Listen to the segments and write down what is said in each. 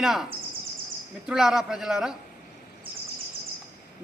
ప్రియమైన మిత్రులారా ప్రజలారా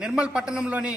నిర్మల్ పట్టణంలోని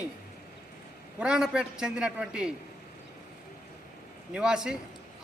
పురాణపేటకు చెందినటువంటి నివాసి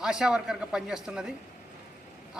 ఆశా వర్కర్గా పనిచేస్తున్నది.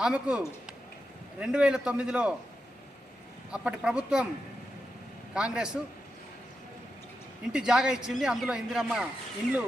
ఆమెకు రెండు వేల తొమ్మిదిలో అప్పటి ప్రభుత్వం కాంగ్రెస్ ఇంటి జాగా ఇచ్చింది. అందులో ఇందిరమ్మ ఇల్లు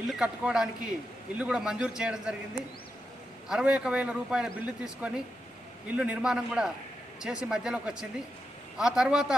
ఇల్లు కట్టుకోవడానికి ఇల్లు కూడా మంజూరు చేయడం జరిగింది. అరవై ఒక వేల రూపాయల బిల్లు తీసుకొని ఇల్లు నిర్మాణం కూడా చేసి మధ్యలోకి వచ్చింది. ఆ తర్వాత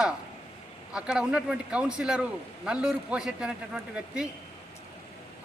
అక్కడ ఉన్నటువంటి కౌన్సిలరు నల్లూరు పోషెట్ అనేటటువంటి వ్యక్తి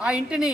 ఆ ఇంటిని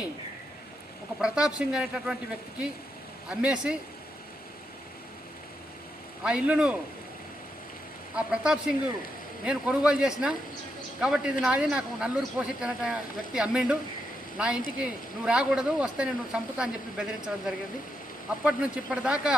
ఒక ప్రతాప్ సింగ్ అనేటటువంటి వ్యక్తికి అమ్మేసి ఆ ఇల్లును ఆ ప్రతాప్ సింగ్ నేను కొనుగోలు చేసిన. కాబట్టి ఇది నాది నాకు నల్లూరు పోషెట్ అనే వ్యక్తి అమ్మిండు. నా ఇంటికి నువ్వు రాకూడదు వస్తే నేను చంపుతా అని చెప్పి బెదిరించడం జరిగింది. అప్పటి నుంచి ఇప్పటిదాకా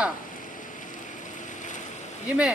ఈమె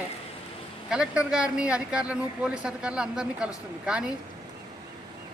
కలెక్టర్ గారిని అధికారులను పోలీస్ అధికారులు అందరినీ కలుస్తుంది. కానీ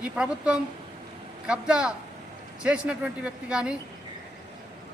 ఈ ప్రభుత్వం కబ్జా చేసినటువంటి వ్యక్తి కానీ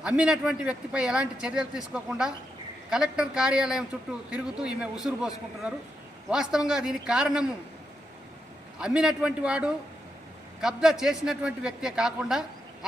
అమ్మినటువంటి వ్యక్తిపై ఎలాంటి చర్యలు తీసుకోకుండా కలెక్టర్ కార్యాలయం చుట్టూ తిరుగుతూ ఈమె ఉసురు పోసుకుంటున్నారు. వాస్తవంగా దీనికి కారణము అమ్మినటువంటి వాడు కబ్జా చేసినటువంటి వ్యక్తే కాకుండా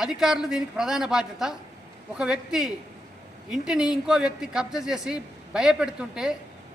అధికారులు దీనికి ప్రధాన బాధ్యత. ఒక వ్యక్తి ఇంటిని ఇంకో వ్యక్తి కబ్జా చేసి భయపెడుతుంటే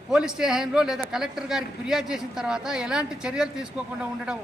పోలీస్ స్టేషన్లో లేదా కలెక్టర్ గారికి ఫిర్యాదు చేసిన తర్వాత ఎలాంటి చర్యలు తీసుకోకుండా ఉండడం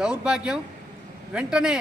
దౌర్భాగ్యం. వెంటనే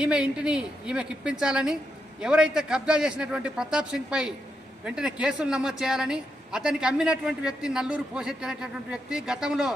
ఈమె ఇంటిని ఈమెకి ఇప్పించాలని ఎవరైతే కబ్జా చేసినటువంటి ప్రతాప్ సింగ్పై వెంటనే కేసులు నమోదు చేయాలని అతనికి అమ్మినటువంటి వ్యక్తి నల్లూరు పోషెట్టి అనేటటువంటి వ్యక్తి గతంలో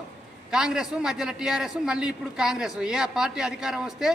కాంగ్రెస్ మధ్యలో టీఆర్ఎస్ మళ్ళీ ఇప్పుడు కాంగ్రెస్. ఏ పార్టీ అధికారం వస్తే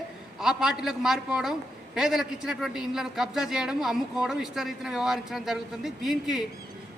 ఆ పార్టీలకు మారిపోవడం పేదలకు ఇచ్చినటువంటి ఇండ్లను కబ్జా చేయడం అమ్ముకోవడం ఇష్టరీతిన వ్యవహరించడం జరుగుతుంది. దీనికి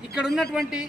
ఇక్కడ ఉన్నటువంటి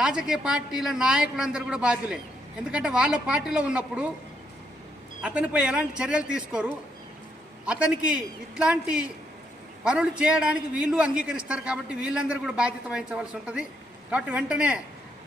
రాజకీయ పార్టీల నాయకులందరూ కూడా బాధ్యులే. ఎందుకంటే వాళ్ళ పార్టీలో ఉన్నప్పుడు అతనిపై ఎలాంటి చర్యలు తీసుకోరు. అతనికి ఇట్లాంటి పనులు చేయడానికి వీళ్ళు అంగీకరిస్తారు కాబట్టి వీళ్ళందరూ కూడా బాధ్యత వహించవలసి ఉంటుంది. కాబట్టి వెంటనే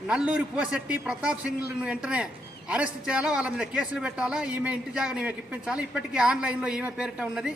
నల్లూరి పోసెట్టి ప్రతాప్ సింగ్లను వెంటనే అరెస్ట్ చేయాలా వాళ్ళ మీద కేసులు పెట్టాలా ఈమె ఇంటి జాగాని ఈమెకి ఇప్పించాలి? ఇప్పటికీ ఆన్లైన్లో ఈమె పేరిట ఉన్నది.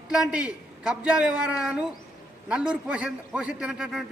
ఇట్లాంటి కబ్జా వ్యవహారాలు నల్లూరు పోష పోషెట్టి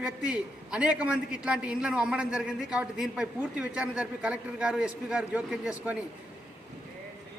వ్యక్తి అనేక మందికి ఇట్లాంటి ఇండ్లను అమ్మడం జరిగింది. కాబట్టి దీనిపై పూర్తి విచారణ జరిపి కలెక్టర్ గారు ఎస్పీ గారు జోక్యం చేసుకొని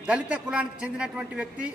దళిత కులానికి చెందినటువంటి వ్యక్తి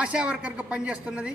ఆశా వర్కర్గా పనిచేస్తున్నది.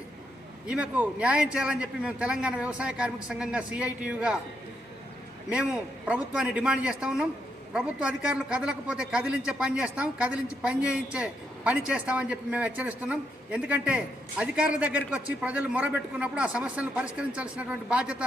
ఈమెకు న్యాయం చేయాలని చెప్పి మేము తెలంగాణ వ్యవసాయ కార్మిక సంఘంగా సిఐటియుగా మేము ప్రభుత్వాన్ని డిమాండ్ చేస్తూ ఉన్నాం. ప్రభుత్వ అధికారులు కదలకపోతే కదిలించే పని చేస్తాం. కదిలించి పని చేయించే పని చేస్తామని చెప్పి మేము హెచ్చరిస్తున్నాం. ఎందుకంటే అధికారుల దగ్గరికి వచ్చి ప్రజలు మొరబెట్టుకున్నప్పుడు ఆ సమస్యలను పరిష్కరించాల్సినటువంటి బాధ్యత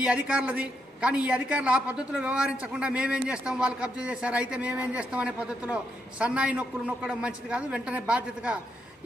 ఈ అధికారులది. కానీ ఈ అధికారులు ఆ పద్ధతిలో వ్యవహరించకుండా మేమేం చేస్తాం? వాళ్ళు కబ్జా చేశారు అయితే మేమేం చేస్తాం అనే పద్ధతిలో సన్నాయి నొక్కులు నొక్కడం మంచిది కాదు. వెంటనే బాధ్యతగా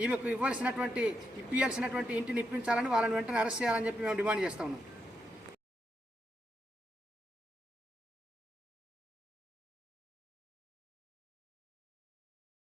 ఈమెకు ఇవ్వాల్సినటువంటి ఇప్పించాల్సినటువంటి ఇంటిని ఇప్పించాలని వాళ్ళని వెంటనే అరెస్ట్ చేయాలని చెప్పి మేము డిమాండ్ చేస్తా ఉన్నాం.